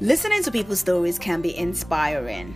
Listening to people's stories can be inspiring.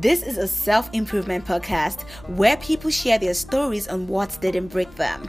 This is a self improvement podcast where people share their stories on what didn't break them,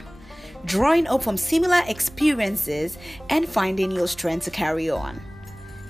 drawing up from similar experiences and finding your strength to carry on.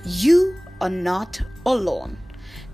You are not alone.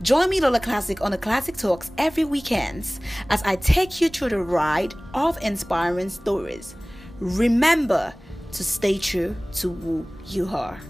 Join me, Lola Classic, on the Classic Talks every weekends as I take you through the ride of inspiring stories. Remember to stay true to who you are.